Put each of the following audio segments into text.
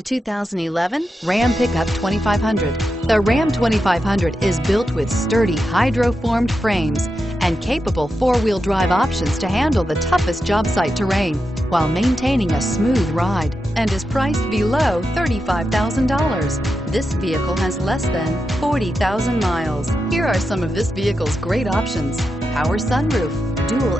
The 2011 Ram Pickup 2500. The Ram 2500 is built with sturdy hydroformed frames and capable four-wheel drive options to handle the toughest job site terrain while maintaining a smooth ride and is priced below $35,000. This vehicle has less than 40,000 miles. Here are some of this vehicle's great options. Power sunroof, dual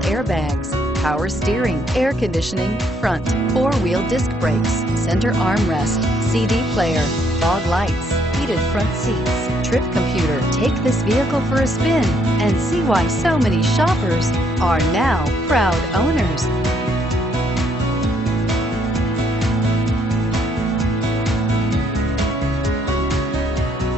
airbags, power steering, air conditioning, front, four-wheel disc brakes, center armrest, CD player, fog lights, heated front seats, trip computer. Take this vehicle for a spin and see why so many shoppers are now proud owners.